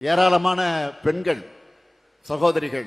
ஏராளமான பெண்கள் சகோதரிகள்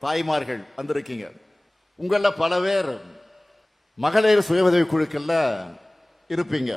தாய்மார்கள் வந்திருக்கீங்க. உங்களில் பல பேர் மகளிர் சுய உதவி குழுக்கள்ல இருப்பீங்க.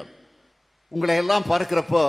உங்களை எல்லாம் பார்க்கிறப்போ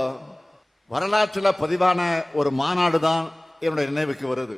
வரலாற்றில் பதிவான ஒரு மாநாடு தான் என்னுடைய நினைவுக்கு வருது.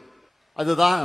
அதுதான்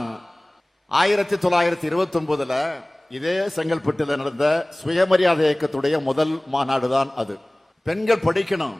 ஆயிரத்தி தொள்ளாயிரத்தி இருபத்தொன்பதில் இதே செங்கல்பட்டில் நடந்த சுயமரியாதை இயக்கத்துடைய முதல் மாநாடு தான் அது. பெண்கள் படிக்கணும்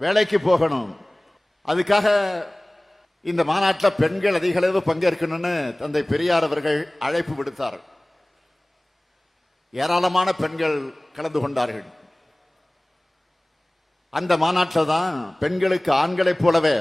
வேலைக்கு போகணும் அதுக்காக இந்த மாநாட்டில் பெண்கள் அதிக அளவு பங்கேற்கணும்னு தந்தை பெரியார் அவர்கள் அழைப்பு விடுத்தார். ஏராளமான பெண்கள் கலந்து கொண்டார்கள். அந்த மாநாட்டில் தான் பெண்களுக்கு ஆண்களைப் போலவே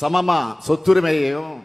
சமமா சொத்துரிமையையும்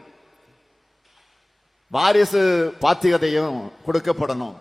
வாரிசு பாத்தியதையும் கொடுக்கப்படணும்.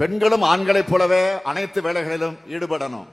பெண்களும் ஆண்களைப் போலவே அனைத்து வேலைகளிலும் ஈடுபடணும்.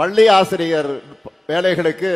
பள்ளி ஆசிரியர் வேலைகளுக்கு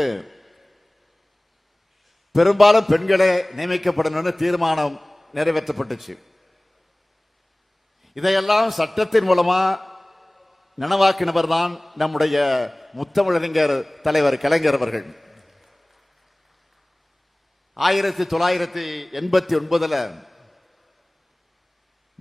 பெரும்பாலும் பெண்களே நியமிக்கப்படணும்னு தீர்மானம் நிறைவேற்றப்பட்டுச்சு. இதையெல்லாம் சட்டத்தின் மூலமா நனவாக்கினவர் தான் நம்முடைய முத்தமிழறிஞர் தலைவர் கலைஞர் அவர்கள். ஆயிரத்தி தொள்ளாயிரத்தி எண்பத்தி ஒன்பதுல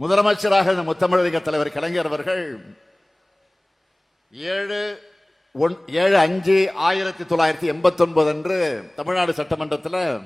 முதலமைச்சராக இந்த முத்தமிழறிஞர் தலைவர் கலைஞர் அவர்கள் ஏழு ஒன் ஏழு அஞ்சு ஆயிரத்தி தொள்ளாயிரத்தி எண்பத்தொன்பது அன்று தமிழ்நாடு சட்டமன்றத்தில்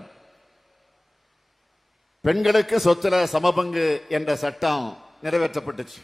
பெண்களுக்கு சொத்துல சமபங்கு என்ற சட்டம் நிறைவேற்றப்பட்டுச்சு.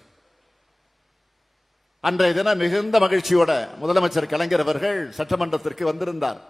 அன்றைய தினம் மிகுந்த மகிழ்ச்சியோட முதலமைச்சர் கலைஞர் அவர்கள் சட்டமன்றத்திற்கு வந்திருந்தார்.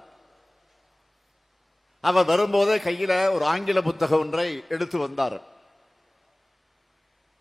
அவர் வரும்போது கையில ஒரு ஆங்கில புத்தகம் ஒன்றை எடுத்து வந்தார்.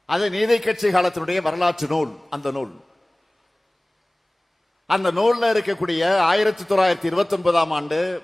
அது நீதி கட்சி காலத்தினுடைய வரலாற்று நூல் அந்த நூல். அந்த நூலில் இருக்கக்கூடிய ஆயிரத்தி தொள்ளாயிரத்தி இருபத்தி ஒன்பதாம் ஆண்டு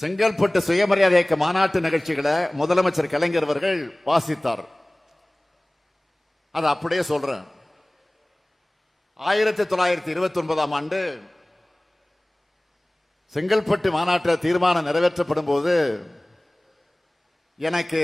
செங்கல்பட்டு சுயமரியாதை இயக்க மாநாட்டு நிகழ்ச்சிகளை முதலமைச்சர் கலைஞர் அவர்கள் வாசித்தார். அதை அப்படியே சொல்றேன். ஆயிரத்தி தொள்ளாயிரத்தி இருபத்தி ஒன்பதாம் ஆண்டு செங்கல்பட்டு மாநாட்டில் தீர்மானம் நிறைவேற்றப்படும் போது எனக்கு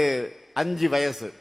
அஞ்சு வயசு.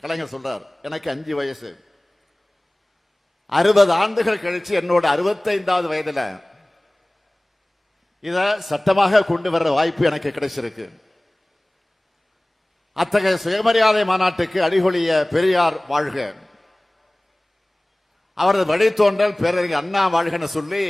கலைஞர் சொல்றார் எனக்கு அஞ்சு வயசு. அறுபது ஆண்டுகள் கழிச்சு என்னோட அறுபத்தைந்தாவது வயதுல இத சட்டமாக கொண்டு வர்ற வாய்ப்பு எனக்கு கிடைச்சிருக்கு. அத்தகைய சுயமரியாதை மாநாட்டுக்கு அடிகொழிய பெரியார் வாழ்க. அவரது வழித்தோன்றல் பேரறிஞர் அண்ணா வாழ்கன்னு சொல்லி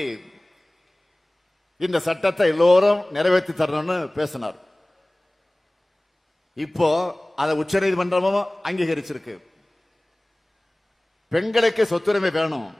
இந்த சட்டத்தை எல்லோரும் நிறைவேற்றி தரணும்னு பேசினார். இப்போ அதை உச்சநீதிமன்றமும் அங்கீகரிச்சிருக்கு. பெண்களுக்கு சொத்துரிமை வேணும்.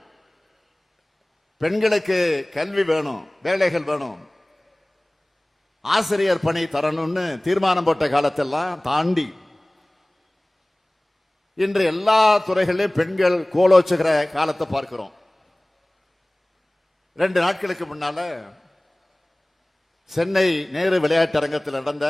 பெண்களுக்கு கல்வி வேணும் வேலைகள் வேணும். ஆசிரியர் பணி தரணும்னு தீர்மானம் போட்ட காலத்தெல்லாம் தாண்டி இன்று எல்லா துறைகளிலும் பெண்கள் கோலோச்சுகிற காலத்தை பார்க்கிறோம். ரெண்டு நாட்களுக்கு முன்னால சென்னை நேரு விளையாட்டு அரங்கத்தில் நடந்த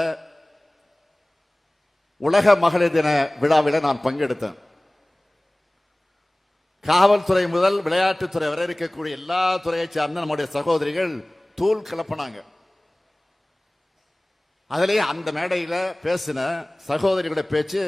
உலக மகளிர் தின விழாவில் நான் பங்கெடுத்தேன். காவல்துறை முதல் விளையாட்டுத்துறை வரை இருக்கக்கூடிய எல்லா துறையை சார்ந்த நம்முடைய சகோதரிகள் தூள் கிளப்பினாங்க அதிலேயே அந்த மேடையில பேசின சகோதரியோட பேச்சு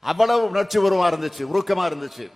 அவ்வளவு உணர்ச்சி பூர்வமா இருந்துச்சு உருக்கமா இருந்துச்சு.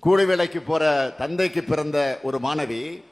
கூலி வேலைக்கு போற தந்தைக்கு பிறந்த ஒரு மாணவி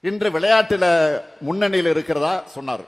இன்று விளையாட்டுல முன்னணியில் இருக்கிறதா சொன்னார்.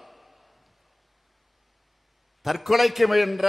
தற்கொலைக்கு முயன்ற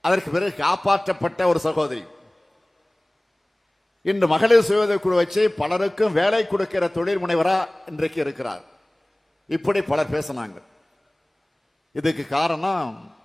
அதற்கு பிறகு காப்பாற்றப்பட்ட ஒரு சகோதரி. இன்று மகளிர் சுய குழு வச்சு பலருக்கும் வேலை கொடுக்கிற தொழில் முனைவரா இன்றைக்கு இருக்கிறார். இப்படி பலர் பேசினாங்க. இதுக்கு காரணம்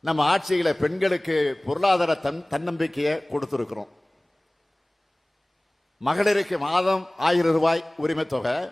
நம்ம ஆட்சியில் பெண்களுக்கு பொருளாதார தன் தன்னம்பிக்கையை கொடுத்துருக்கிறோம். மகளிருக்கு மாதம் ஆயிரம் ரூபாய் உரிமை தொகை.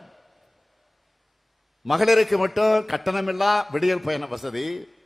மகளிருக்கு மட்டும் கட்டணமில்லா விடியல் பயண வசதி.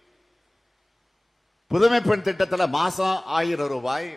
புதுமை பெண் திட்டத்தில் மாசம் ஆயிரம் ரூபாய்.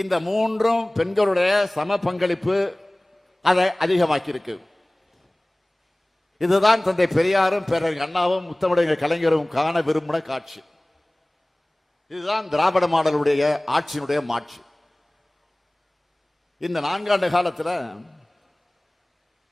இந்த மூன்றும் பெண்களுடைய சம பங்களிப்பு அதை அதிகமாக்கியிருக்கு. இதுதான் தந்தை பெரியாரும் பேரறிஞர் அண்ணாவும் முத்தமிழக கலைஞரும் காண விரும்பின காட்சி. இதுதான் திராவிட மாடலுடைய ஆட்சியினுடைய மாட்சி. இந்த நான்காண்டு காலத்தில்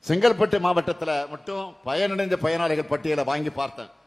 செங்கல்பட்டு மாவட்டத்தில் மட்டும் பயனடைந்த பயனாளிகள் பட்டியலை வாங்கி பார்த்தேன்.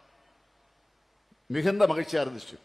மிகுந்த மகிழ்ச்சியா இருந்துச்சு.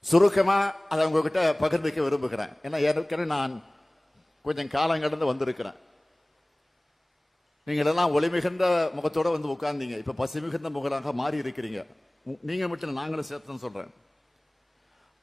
சுருக்கமா அதை உங்ககிட்ட பகிர்ந்துக்க விரும்புகிறேன். ஏன்னா ஏற்கனவே நான் கொஞ்சம் காலம் கடந்து வந்திருக்கிறேன். நீங்கள் எல்லாம் ஒளி மிகுந்த முகத்தோட வந்து உட்கார்ந்தீங்க. இப்ப பசி மிகுந்த முகலாக மாறி இருக்கிறீங்க. உ- நீங்க மட்டும் நாங்களும் சேர்த்துன்னு சொல்றேன்.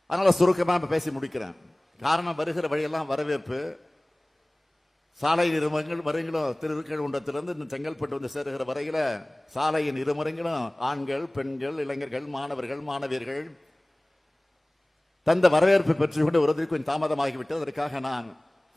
அதனால சுருக்கமா இப்ப பேசி முடிக்கிறேன். காரணம் வருகிற வழியெல்லாம் வரவேற்பு. சாலையின் இருமரங்கள் மரங்களும் திருக்கழுண்டத்திலிருந்து இந்த செங்கல்பட்டு வந்து சேருகிற வரையில் சாலையின் இருமரங்களும் ஆண்கள் பெண்கள் இளைஞர்கள் மாணவர்கள் மாணவியர்கள் தந்த வரவேற்பு பெற்றுக்கொண்டு வருவதற்கு கொஞ்சம் தாமதமாகிவிட்டது. அதற்காக நான்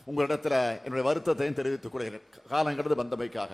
உங்களிடத்தில் என்னுடைய வருத்தத்தையும் தெரிவித்துக் கொள்கிறேன். காலங்கிறது வந்தமைக்காக.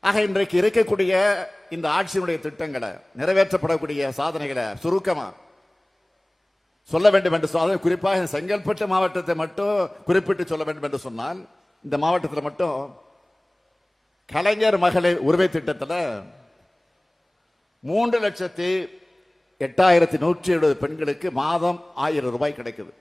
ஆக இன்றைக்கு இருக்கக்கூடிய இந்த ஆட்சியினுடைய திட்டங்களை நிறைவேற்றப்படக்கூடிய சாதனைகளை சுருக்கமாக சொல்ல வேண்டும் என்று சொன்னால் குறிப்பாக செங்கல்பட்டு மாவட்டத்தை மட்டும் குறிப்பிட்டு சொல்ல வேண்டும் என்று சொன்னால் இந்த மாவட்டத்தில் மட்டும் கலைஞர் மகளிர் உரிமை திட்டத்தில் மூன்று லட்சத்தி எட்டாயிரத்தி நூற்றி எழுபது பெண்களுக்கு மாதம் ஆயிரம் ரூபாய் கிடைக்குது.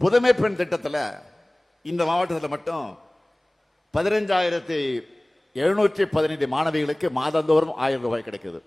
புதுமை பெண் திட்டத்தில் இந்த மாவட்டத்தில் மட்டும் பதினஞ்சாயிரத்தி எழுநூற்றி பதினைந்து மாணவிகளுக்கு மாதந்தோறும் ஆயிரம் ரூபாய் கிடைக்குது.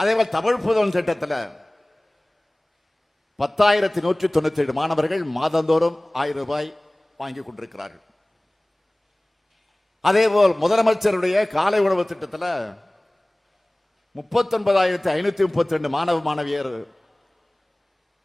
அதே போல் தமிழ் புதவன் திட்டத்தில் பத்தாயிரத்தி நூற்றி தொண்ணூத்தி ஏழு மாணவர்கள் மாதந்தோறும் ஆயிரம் ரூபாய் வாங்கி கொண்டிருக்கிறார்கள். அதே போல் முதலமைச்சருடைய காலை உணவு திட்டத்தில் முப்பத்தொன்பதாயிரத்தி ஐநூத்தி முப்பத்தி ரெண்டு மாணவ மாணவியர்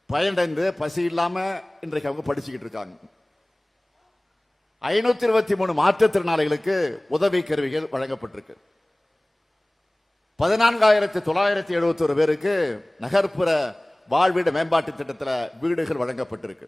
பயனடைந்து பசி இல்லாமல் இன்றைக்கு அவங்க படிச்சுக்கிட்டு இருக்காங்க. ஐநூத்தி இருபத்தி மூணு மாற்றுத்திறனாளிகளுக்கு உதவி கருவிகள் வழங்கப்பட்டிருக்கு. பதினான்காயிரத்தி தொள்ளாயிரத்தி எழுபத்தொரு பேருக்கு நகர்ப்புற வாழ்வீடு மேம்பாட்டு திட்டத்தில் வீடுகள் வழங்கப்பட்டிருக்கு.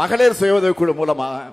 மகளிர் சுய உதவிக்குழு மூலமாக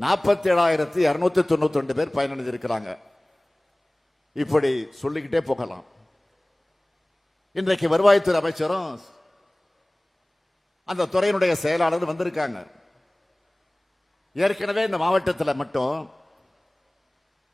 நாற்பத்தி ஏழாயிரத்தி இரநூத்தி தொண்ணூத்தி ரெண்டு பேர் பயனடைஞ்சிருக்கிறாங்க. இப்படி சொல்லிக்கிட்டே போகலாம். இன்றைக்கு வருவாய்த்துறை அமைச்சரும் அந்த துறையினுடைய செயலாளர் வந்திருக்காங்க. ஏற்கனவே இந்த மாவட்டத்தில் மட்டும்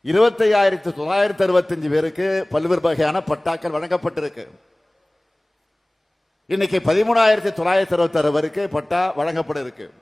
இருபத்தையாயிரத்தி தொள்ளாயிரத்தி அறுபத்தஞ்சு பேருக்கு பல்வேறு வகையான பட்டாக்கள் வழங்கப்பட்டிருக்கு. இன்னைக்கு பதிமூணாயிரத்தி தொள்ளாயிரத்தி அறுபத்தி ஆறு பேருக்கு பட்டா வழங்கப்பட இருக்கு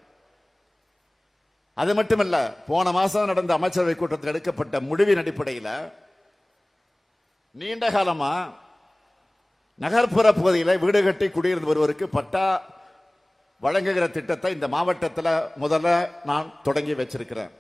அது மட்டுமல்ல போன மாசம் நடந்த அமைச்சரவை கூட்டத்தில் எடுக்கப்பட்ட முடிவின் அடிப்படையில் நீண்ட காலமா நகர்ப்புற பகுதியில் வீடு கட்டி குடியிருந்து வருவருக்கு பட்டா வழங்குகிற திட்டத்தை இந்த மாவட்டத்தில் முதல்ல நான் தொடங்கி வச்சிருக்கிறேன்.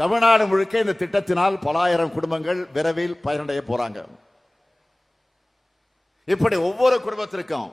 தமிழ்நாடு முழுக்க இந்த திட்டத்தினால் பலாயிரம் குடும்பங்கள் விரைவில் பயனடைய போறாங்க. இப்படி ஒவ்வொரு குடும்பத்திற்கும்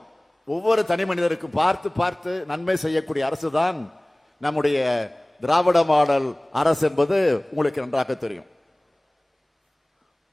ஒவ்வொரு தனி மனிதருக்கும் பார்த்து பார்த்து நன்மை செய்யக்கூடிய அரசு தான் நம்முடைய திராவிட மாடல் அரசு என்பது உங்களுக்கு நன்றாக தெரியும்.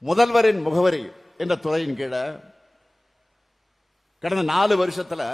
முதல்வரின் முகவரி என்ற துறையின் கீழே கடந்த நாலு வருஷத்தில்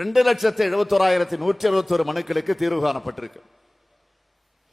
ரெண்டு லட்சத்து எழுபத்தோராயிரத்தி நூற்றி அறுபத்தொரு மனுக்களுக்கு தீர்வு காணப்பட்டிருக்கு.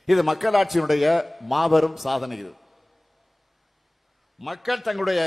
இது மக்களாட்சியினுடைய மாபெரும் சாதனை இது. மக்கள் தங்களுடைய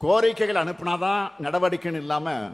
கோரிக்கைகள் அனுப்பினாதான் நடவடிக்கைன்னு இல்லாமல்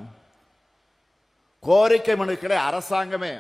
கோரிக்கை மனுக்களை அரசாங்கமே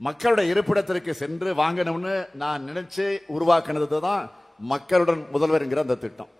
மக்களுடைய இருப்பிடத்திற்கு சென்று வாங்கணும்னு நான் நினைச்சு உருவாக்கினது தான் மக்களுடன் முதல்வர் என்கிற அந்த திட்டம்.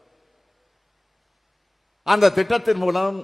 அந்த திட்டத்தின் மூலம்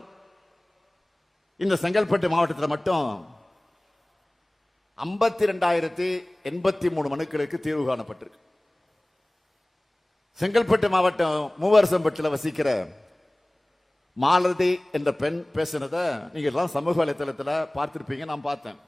இந்த செங்கல்பட்டு மாவட்டத்தில் மட்டும் ஐம்பத்தி ரெண்டாயிரத்தி எண்பத்தி மூணு மனுக்களுக்கு தீர்வு காணப்பட்டிருக்கு. செங்கல்பட்டு மாவட்டம் மூவரசம்பட்டில் வசிக்கிற மாலதி என்ற பெண் பேசினதை நீங்கள் எல்லாம் சமூக வலைத்தளத்தில் பார்த்துருப்பீங்க நான் பார்த்தேன்.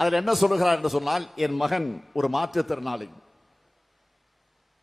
அதில் என்ன சொல்லுகிறார் என்று சொன்னால் என் மகன் ஒரு மாற்றுத்திறனாளி.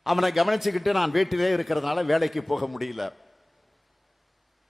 அவனை கவனிச்சுக்கிட்டு நான் வீட்டிலே இருக்கிறதுனால வேலைக்கு போக முடியல.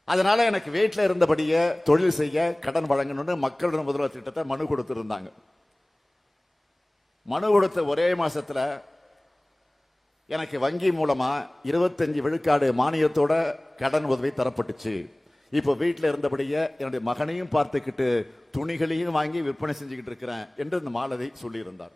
அதனால எனக்கு வீட்டில் இருந்தபடியே தொழில் செய்ய கடன் வழங்கணும்னு மக்களுடன் முதல்வர் திட்டத்தை மனு கொடுத்துருந்தாங்க. மனு கொடுத்த ஒரே மாசத்துல எனக்கு வங்கி மூலமா இருபத்தஞ்சு விழுக்காடு மானியத்தோட கடன் உதவி தரப்பட்டுச்சு. இப்போ வீட்டில் இருந்தபடியே என்னுடைய மகனையும் பார்த்துக்கிட்டு துணிகளையும் வாங்கி விற்பனை செஞ்சுக்கிட்டு இருக்கிறேன் என்று இந்த மாலதி சொல்லியிருந்தார்.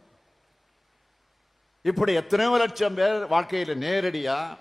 இப்படி எத்தனையோ லட்சம் பேர் வாழ்க்கையில் நேரடியாக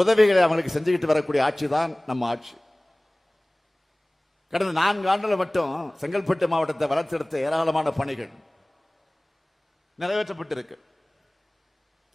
உதவிகளை அவங்களுக்கு செஞ்சுக்கிட்டு வரக்கூடிய ஆட்சி தான் நம்ம ஆட்சி. கடந்த நான்கு ஆண்டுகள் மட்டும் செங்கல்பட்டு மாவட்டத்தை வளர்த்தெடுத்த ஏராளமான பணிகள் நிறைவேற்றப்பட்டிருக்கு.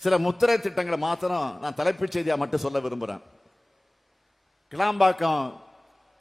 சில முத்திரை திட்டங்களை மாத்திரம் நான் தலைப்புச் செய்தியாக மட்டும் சொல்ல விரும்புகிறேன் கிளாம்பாக்கம்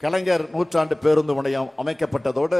கலைஞர் நூற்றாண்டு பேருந்து முனையம் அமைக்கப்பட்டதோடு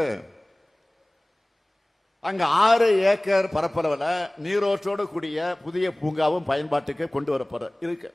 அங்கு ஆறு ஏக்கர் பரப்பளவில் நீரோற்றோடு கூடிய புதிய பூங்காவும் பயன்பாட்டுக்கு கொண்டு வரப்பட இருக்கு.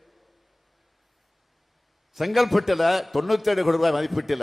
செங்கல்பட்டில் தொண்ணூத்தி ஏழு கோடி ரூபாய் மதிப்பீட்டில்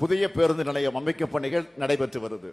புதிய பேருந்து நிலையம் அமைக்கும் பணிகள் நடைபெற்று வருது.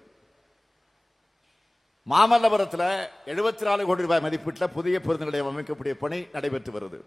மாமல்லபுரத்தில் எழுபத்தி நாலு கோடி ரூபாய் மதிப்பீட்டில் புதிய பேருந்து நிலையம் அமைக்கக்கூடிய பணி நடைபெற்று வருது.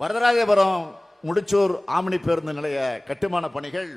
வரதராஜபுரம் முடிச்சூர் ஆமணி பேருந்து நிலைய கட்டுமான பணிகள்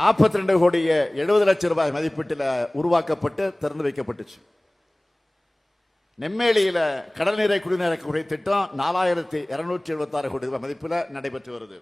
நாற்பத்தி ரெண்டு கோடியே எழுபது லட்சம் ரூபாய் மதிப்பீட்டில் உருவாக்கப்பட்டு திறந்து வைக்கப்பட்டுச்சு. நெம்மேலியில் கடல் நீரை குடிநீரக்கூடிய திட்டம் நாலாயிரத்தி இருநூற்றி எழுபத்தாறு கோடி ரூபாய் மதிப்பில் நடைபெற்று வருது.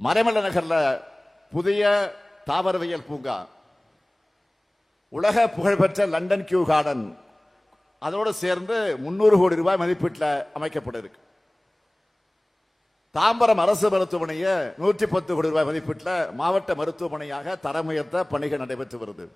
மறைமலை நகரில் புதிய தாவரவியல் பூங்கா. உலக புகழ்பெற்ற லண்டன் கியூ கார்டன். அதோடு சேர்ந்து முன்னூறு கோடி ரூபாய் மதிப்பீட்டில் அமைக்கப்பட்டிருக்கு. தாம்பரம் அரசு மருத்துவமனையை நூற்றி பத்து கோடி ரூபாய் மதிப்பீட்டில் மாவட்ட மருத்துவமனையாக தரம் உயர்த்த பணிகள் நடைபெற்று வருது.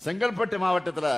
செங்கல்பட்டு மாவட்டத்தில்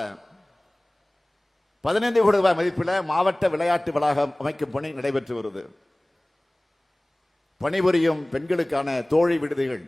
பதினைந்து கோடி ரூபாய் மதிப்பில் மாவட்ட விளையாட்டு வளாகம் அமைக்கும் பணி நடைபெற்று வருது. பணிபுரியும் பெண்களுக்கான தோழி விடுதிகள்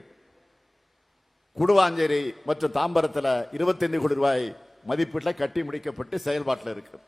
குடுவாஞ்சேரி மற்றும் தாம்பரத்தில் இருபத்தைந்து கோடி ரூபாய் மதிப்பீட்டில் கட்டி முடிக்கப்பட்டு செயல்பாட்டில் இருக்கு.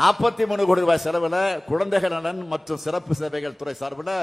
நாற்பத்தி மூணு கோடி ரூபாய் செலவில் குழந்தைகள் நலன் மற்றும் சிறப்பு சேவைகள் துறை சார்பில்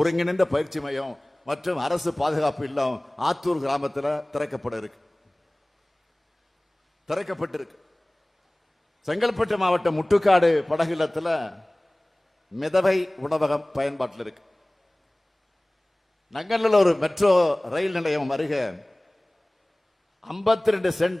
ஒருங்கிணைந்த பயிற்சி மையம் மற்றும் அரசு பாதுகாப்பு இல்லம் ஆத்தூர் கிராமத்தில் திறக்கப்பட இருக்கு. திறக்கப்பட்டிருக்கு. செங்கல்பட்டு மாவட்டம் முட்டுக்காடு படகு இல்லத்தில் மிதவை உணவகம் பயன்பாட்டில் இருக்கு. நங்கல்ல ஒரு மெட்ரோ ரயில் நிலையம் அருகே 52 ரெண்டு சென்ட்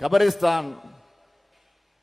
கபரிஸ்தான்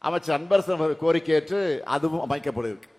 அமைச்சர் அன்பரசன் அவர் கோரிக்கையேற்று அதுவும் அமைக்கப்பட்டிருக்கு.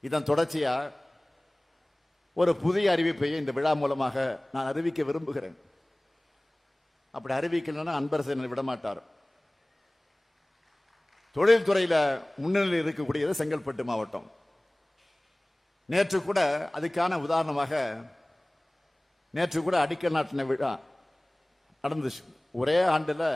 இதன் தொடர்ச்சியாக ஒரு புதிய அறிவிப்பை இந்த விழா மூலமாக நான் அறிவிக்க விரும்புகிறேன். அப்படி அறிவிக்கலைன்னா அன்பரசு என்னை விடமாட்டார். தொழில்துறையில் முன்னிலையில் இருக்கக்கூடியது செங்கல்பட்டு மாவட்டம். நேற்று கூட அதுக்கான உதாரணமாக நேற்று கூட அடிக்கல் நாட்டின விழா நடந்துச்சு. ஒரே ஆண்டில்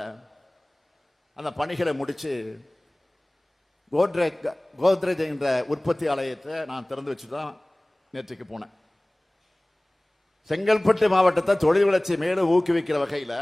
அந்த பணிகளை முடித்து கோத்ரேஜ் கோத்ரேஜ் என்ற உற்பத்தி ஆலயத்தை நான் திறந்து வச்சு தான் நேற்றுக்கு போனேன். செங்கல்பட்டு மாவட்டத்தை தொழில் வளர்ச்சி மேலும் ஊக்குவிக்கிற வகையில்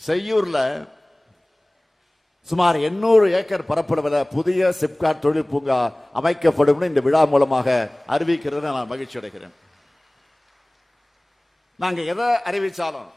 செய்யூரில் சுமார் 800 ஏக்கர் பரப்பளவில் புதிய சிப்காட் தொழில் பூங்கா அமைக்கப்படும் இந்த விழா மூலமாக அறிவிக்கிறது நான் மகிழ்ச்சி அடைகிறேன். நாங்கள் எதை அறிவித்தாலும்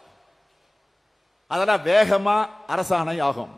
அதெல்லாம் வேகமாக அரசாணை ஆகும்.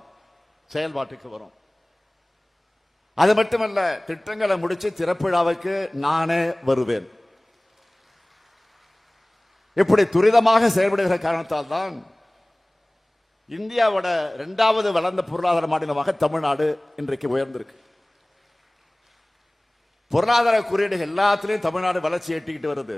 செயல்பாட்டுக்கு வரும். அது மட்டுமல்ல திட்டங்களை முடிச்சு திறப்பிழாவுக்கு நானே வருவேன். இப்படி துரிதமாக செயல்படுகிற காரணத்தால் தான் இந்தியாவோட இரண்டாவது வளர்ந்த பொருளாதார மாநிலமாக தமிழ்நாடு இன்றைக்கு உயர்ந்திருக்கு. பொருளாதார குறியீடு எல்லாத்திலையும் தமிழ்நாடு வளர்ச்சி எட்டிக்கிட்டு வருது.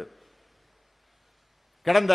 கடந்த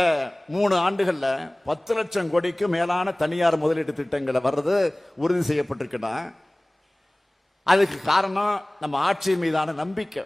மூணு ஆண்டுகளில் பத்து லட்சம் கோடிக்கு மேலான தனியார் முதலீட்டு திட்டங்களை வர்றது உறுதி செய்யப்பட்டிருக்குன்னா அதுக்கு காரணம் நம்ம ஆட்சியின் மீதான நம்பிக்கை.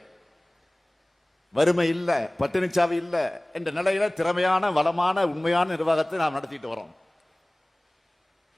வறுமை இல்லை பட்டினிச்சாவி இல்லை என்ற நிலையில திறமையான வளமான உண்மையான நிர்வாகத்தை நாம் நடத்திட்டு வரோம்.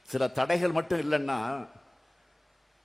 சில தடைகள் மட்டும் இல்லைன்னா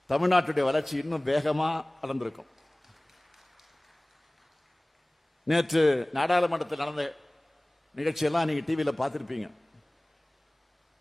தமிழ்நாட்டுடைய வளர்ச்சி இன்னும் வேகமாக வளர்ந்திருக்கும். நேற்று நாடாளுமன்றத்தில் நடந்த நிகழ்ச்சியெல்லாம் நீங்கள் டிவியில் பார்த்துருப்பீங்க.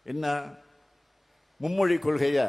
என்ன? மும்மொழி கொள்கையை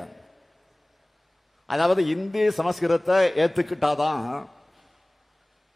அதாவது இந்தி சமஸ்கிருதத்தை ஏற்றுக்கிட்டாதான்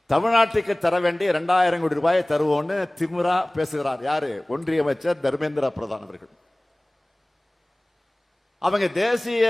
தமிழ்நாட்டுக்கு தர வேண்டிய இரண்டாயிரம் கோடி ரூபாயை தருவோம்னு திமிரா பேசுகிறார். யாரு? ஒன்றிய அமைச்சர் தர்மேந்திர பிரதான் அவர்கள். அவங்க தேசிய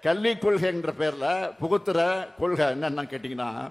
கல்வி கொள்கைன்ற பேர்ல புகுத்துற கொள்கை என்னன்னு கேட்டீங்கன்னா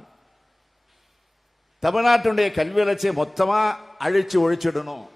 தமிழ்நாட்டினுடைய கல்வி வளர்ச்சியை மொத்தமா அழிச்சு ஒழிச்சிடணும்.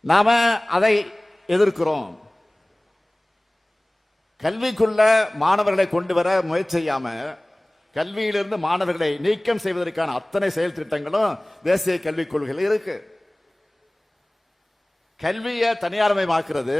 நாம அதை எதிர்க்கிறோம். கல்விக்குள்ள மாணவர்களை கொண்டு வர முயற்சி செய்யாம கல்வியிலிருந்து மாணவர்களை நீக்கம் செய்வதற்கான அத்தனை செயல் திட்டங்களும் தேசிய கல்விக் கொள்கையில் இருக்கு. கல்வியை தனியார்மயமாக்குறது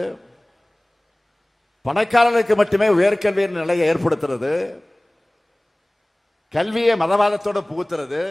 பணக்காரர்களுக்கு மட்டுமே உயர்கல்வியின் நிலையை ஏற்படுத்துறது கல்வியை மதவாதத்தோடு புகுத்துறது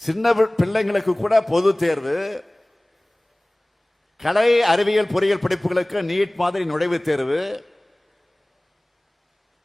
சின்ன பி- பிள்ளைங்களுக்கு கூட பொது தேர்வு கலை அறிவியல் பொறியியல் படிப்புகளுக்கு நீட் மாதிரி நுழைவுத் தேர்வு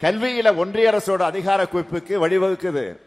கல்வியில ஒன்றிய அரசோட அதிகார குவிப்புக்கு வழிவகுக்குது.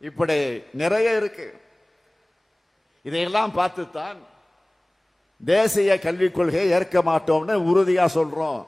இப்படி நிறைய இருக்கு. இதையெல்லாம் பார்த்துத்தான் தேசிய கல்விக் கொள்கையை ஏற்க மாட்டோம்னு உறுதியா சொல்றோம்.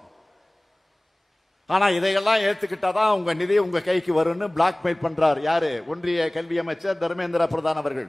ஆனா இதையெல்லாம் ஏத்துக்கிட்டாதான் உங்க நிதி உங்க கைக்கு வரும்னு பிளாக்மெயில் பண்றார் யாரு? ஒன்றிய கல்வி அமைச்சர் தர்மேந்திர பிரதான் அவர்கள்.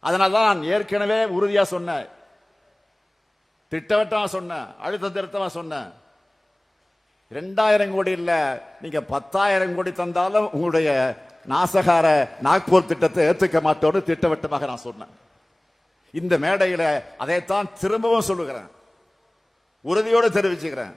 அதனால்தான் நான் ஏற்கனவே உறுதியா சொன்னேன் திட்டவட்டமா சொன்னேன் அழுத்த திருத்தமா சொன்னேன் ரெண்டாயிரம் கோடி இல்லை நீங்க பத்தாயிரம் கோடி தந்தாலும் உங்களுடைய நாசகார நாக்பூர் திட்டத்தை ஏற்றுக்க மாட்டோம்னு திட்டவட்டமாக நான் சொன்னேன். இந்த மேடையில் அதைத்தான் திரும்பவும் சொல்லுகிறேன். உறுதியோடு தெரிவிச்சுக்கிறேன்.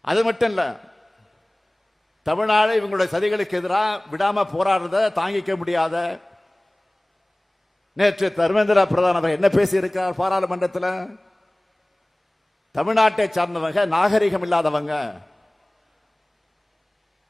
அது மட்டும் இல்லை தமிழ்நாடு இவங்களுடைய சதிகளுக்கு எதிராக விடாமல் போராடுறத தாங்கிக்க முடியாத நேற்று தர்மேந்திர பிரதான் அவர் என்ன பேசியிருக்கிறார் பாராளுமன்றத்தில்? தமிழ்நாட்டை சார்ந்தவங்க நாகரிகம் இல்லாதவங்க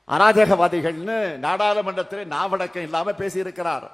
அராஜகவாதிகள்னு நாடாளுமன்றத்தில் நாவடக்கம் இல்லாம பேசி இருக்கிறார்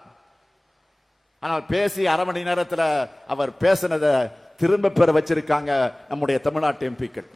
ஆனால் பேசி அரை மணி நேரத்தில் அவர் பேசினதை திரும்ப பெற வச்சிருக்காங்க நம்முடைய தமிழ்நாட்டு எம்பிக்கள்.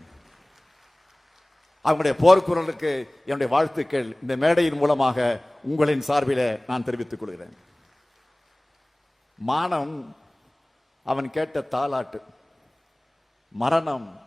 அவங்களுடைய போர்க்குரலுக்கு என்னுடைய வாழ்த்துக்கள். இந்த மேடையின் மூலமாக உங்களின் சார்பிலே நான் தெரிவித்துக் கொள்கிறேன். மானம் அவன் கேட்ட தாலாட்டு. மரணம்.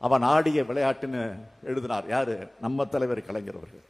அவன் ஆடிய விளையாட்டுன்னு எழுதினார். யாரு? நம்ம தலைவர் கலைஞர் அவர்கள்.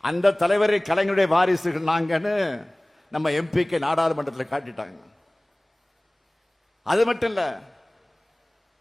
அந்த தலைவரை கலைஞருடைய வாரிசுகள் நாங்கன்னு நம்ம எம்பிக்கு நாடாளுமன்றத்தில் காட்டிட்டாங்க. அது மட்டும் இல்ல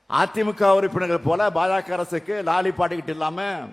அதிமுக உறுப்பினர்கள் போல பாஜக அரசுக்கு லாலி பாடிக்கிட்டு இல்லாம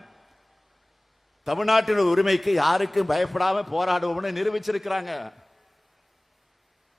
தமிழ்நாட்டின் உரிமைக்கு யாருக்கும் பயப்படாம போராடுவோம்னு நிரூபிச்சிருக்கிறாங்க.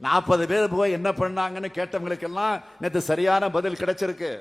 நாற்பது பேர் போய் என்ன பண்ணாங்கன்னு கேட்டவங்களுக்கெல்லாம் நேற்று சரியான பதில் கிடைச்சிருக்கு.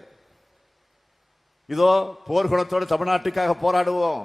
இதோ போர்க்குணத்தோடு தமிழ்நாட்டுக்காக போராடுவோம்.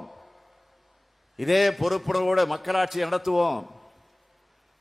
இதே பொறுப்புணர்வோடு மக்களாட்சி நடத்துவோம்.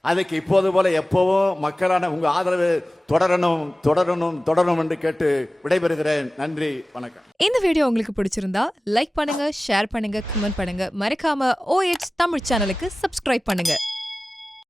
அதுக்கு இப்போது போல எப்பவும் மக்களான உங்கள் ஆதரவு தொடரணும் தொடரணும் தொடரணும் என்று கேட்டு விடைபெறுகிறேன். நன்றி வணக்கம். இந்த வீடியோ உங்களுக்கு பிடிச்சிருந்தா லைக் பண்ணுங்க ஷேர் பண்ணுங்க கமெண்ட் பண்ணுங்க. மறக்காம ஓஎச் தமிழ் சேனலுக்கு சப்ஸ்கிரைப் பண்ணுங்க.